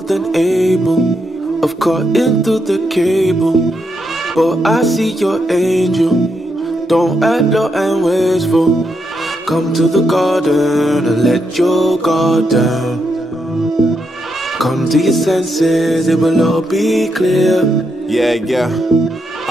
more than able of cutting through the cable. But I see your angel. Don't act low and wasteful. Come to the garden and let your guard down. Come to your senses, it will all be clear. Yeah, yeah.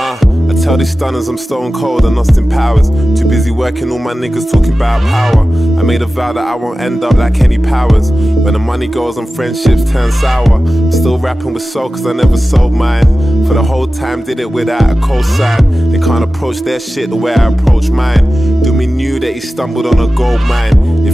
Uh, I tell these stunners I'm stone cold and Austin Powers. Too busy working, all my niggas talking about power. I made a vow that I won't end up like Kenny Powers. When the money goes and friendships turn sour. I'm still rapping with soul cause I never sold mine. For the whole time, did it without a cosign. They can't approach their shit the way I approach mine. Do me knew that he stumbled on a gold mine. You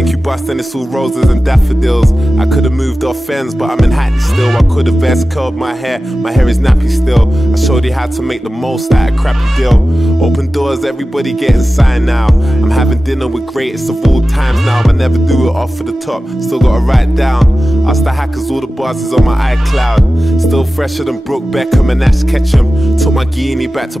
bust it's all roses and daffodils. I could've moved off fence, but I'm in Hackney still. I could've best curled my hair, my hair is nappy still. I showed you how to make the most out of crappy deal. Open doors, everybody getting signed now. I'm having dinner with greatest of all times now. I never do it off for the top, still gotta write down. Ask the hackers, all the bars is on my iCloud. Still fresher than Brooke Beckham and Ash Ketchum. Took my guinea back to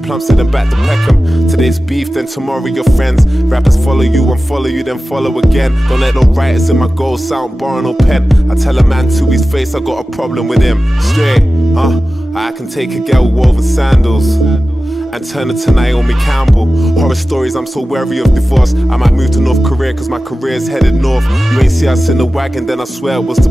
Plumstead and back to Peckham. Today's beef, then tomorrow your friends. Rappers follow you and follow you, then follow again. Don't let no writers in my goals sound boring or pen. I tell a man to his face I got a problem with him. Straight, uh, I can take a girl with woven sandals and turn her to Naomi Campbell. Horror stories, I'm so wary of divorce. I might move to North Korea cause my career's headed north. You ain't see us in the wagon, then I swear it was the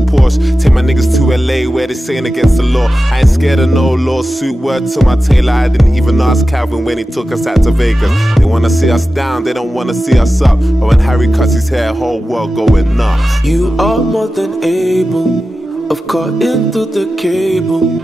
Porsche. Take my niggas to LA where they saying against the law. I ain't scared of no lawsuit. Word to my tailor, I didn't even ask Calvin when he took us out to Vegas. They wanna see us down, they don't wanna see us up. But when Harry cuts his hair, whole world going nuts. You are more than able of cutting through the cable.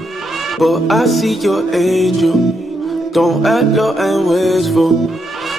But I see your angel. Don't act low and wasteful.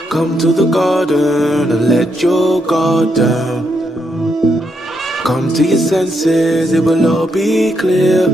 Come to the garden and let your guard down. Come to your senses, it will all be clear.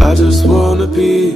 I just wanna be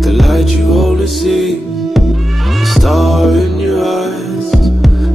the light you only see. The star in your eyes,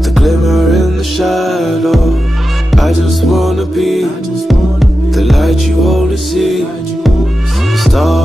the glimmer in the shadow. I just wanna be the light you only see. The star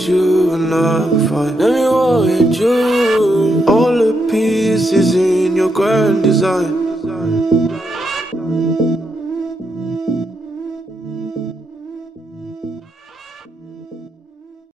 want you and I never wanted you. All the pieces in your grand design.